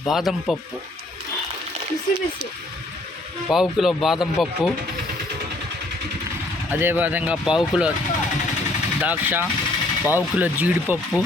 బాదం పప్పు. పావు కిలో బాదం పప్పు. అదేవిధంగా పావు కిలో ద్రాక్ష పావు కిలో జీడిపప్పు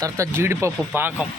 తర్వాత జీడిపప్పు పాకం.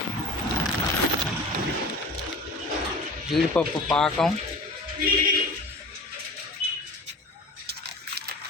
జీడిపప్పు పాకం.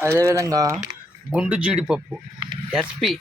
అదేవిధంగా గుండు జీడిపప్పు ఎస్పి.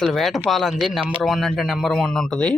అసలు వేటపాలంది నెంబర్ వన్ అంటే నెంబర్ వన్ ఉంటుంది.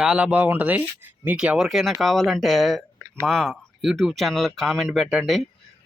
చాలా బాగుంటుంది. మీకు ఎవరికైనా కావాలంటే మా యూట్యూబ్ ఛానల్ కామెంట్ పెట్టండి.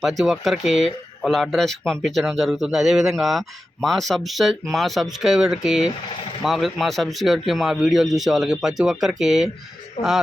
ప్రతి ఒక్కరికి వాళ్ళ అడ్రస్కి పంపించడం జరుగుతుంది. అదేవిధంగా మా సబ్స్క్రై మా సబ్స్క్రైబర్కి మా మా సబ్స్క్రైబర్కి మా వీడియోలు చూసే వాళ్ళకి ప్రతి ఒక్కరికి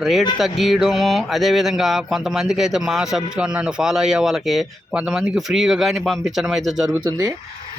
రేట్ తగ్గియడము. అదేవిధంగా కొంతమందికి అయితే మా సబ్స్క్రైబర్ నన్ను ఫాలో అయ్యే వాళ్ళకి కొంతమందికి ఫ్రీగా కానీ పంపించడం అయితే జరుగుతుంది.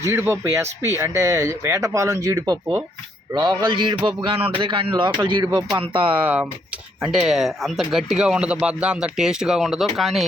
జీడిపప్పు ఎస్పి అంటే వేటపాలెం జీడిపప్పు. లోకల్ జీడిపప్పు కానీ ఉంటుంది కానీ లోకల్ జీడిపప్పు అంత అంటే అంత గట్టిగా ఉండదు బద్ద అంత టేస్ట్గా ఉండదు. కానీ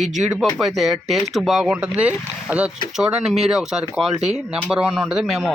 ఈ జీడిపప్పు అయితే టేస్ట్ బాగుంటుంది. అదో చూడండి మీరే ఒకసారి క్వాలిటీ. నెంబర్ వన్ ఉంటుంది. మేము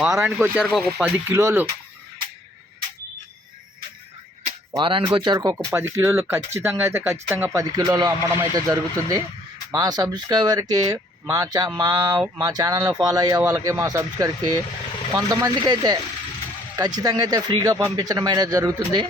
వారానికి వచ్చాక ఒక పది కిలోలు వారానికి వచ్చాక ఒక పది కిలోలు ఖచ్చితంగా అయితే ఖచ్చితంగా పది కిలోలు అమ్మడం అయితే జరుగుతుంది. మా సబ్స్క్రైబర్కి మా చా మా మా ఛానల్లో ఫాలో అయ్యే వాళ్ళకి మా సబ్స్క్రైబర్కి కొంతమందికి అయితే ఖచ్చితంగా అయితే ఫ్రీగా పంపించడం అనేది జరుగుతుంది.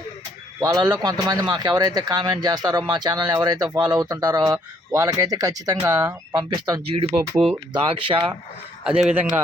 వాళ్ళల్లో కొంతమంది మాకు ఎవరైతే కామెంట్ చేస్తారో మా ఛానల్ ఎవరైతే ఫాలో అవుతుంటారో వాళ్ళకైతే ఖచ్చితంగా పంపిస్తాం. జీడిపప్పు ద్రాక్ష అదేవిధంగా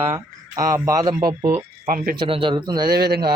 బాదం పప్పు పంపించడం జరుగుతుంది. అదేవిధంగా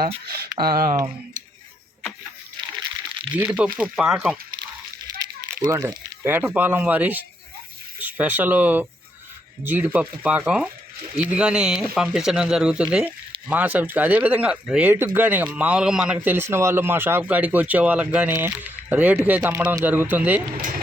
జీడిపప్పు పాకం. ఇవ్వండి. పేటపాలెం వారి స్పెషల్ జీడిపప్పు పాకం. ఇది కానీ పంపించడం జరుగుతుంది. మా సబ్జెక్ట్ అదేవిధంగా రేటుకి కానీ మామూలుగా మనకు తెలిసిన వాళ్ళు మా షాప్ కాడికి వచ్చే వాళ్ళకి కానీ రేటుకి అయితే అమ్మడం జరుగుతుంది.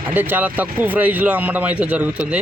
అంటే చాలా తక్కువ ప్రైజ్లో అమ్మడం అయితే జరుగుతుంది.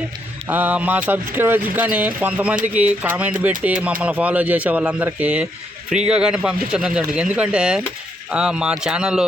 మా సబ్స్క్రైబర్స్ కానీ కొంతమందికి కామెంట్ పెట్టి మమ్మల్ని ఫాలో చేసే వాళ్ళందరికీ ఫ్రీగా కానీ పంపించడం జరుగుతుంది. ఎందుకంటే మా ఛానల్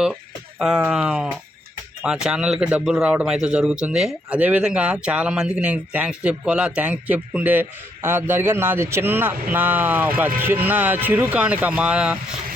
మా ఛానల్కి డబ్బులు రావడం అయితే జరుగుతుంది. అదేవిధంగా చాలామందికి నేను థ్యాంక్స్ చెప్పుకోవాలా? థ్యాంక్స్ చెప్పుకుంటే దగ్గర దానిగా నాది చిన్న నా ఒక చిన్న చిరు కానుక మా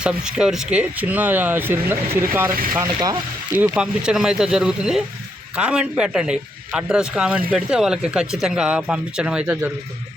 సబ్స్క్రైబర్స్కి చిన్న చిరు చిరు కానుక ఇవి పంపించడం అయితే జరుగుతుంది. కామెంట్ పెట్టండి. అడ్రస్ కామెంట్ పెడితే వాళ్ళకి ఖచ్చితంగా పంపించడం అయితే జరుగుతుంది.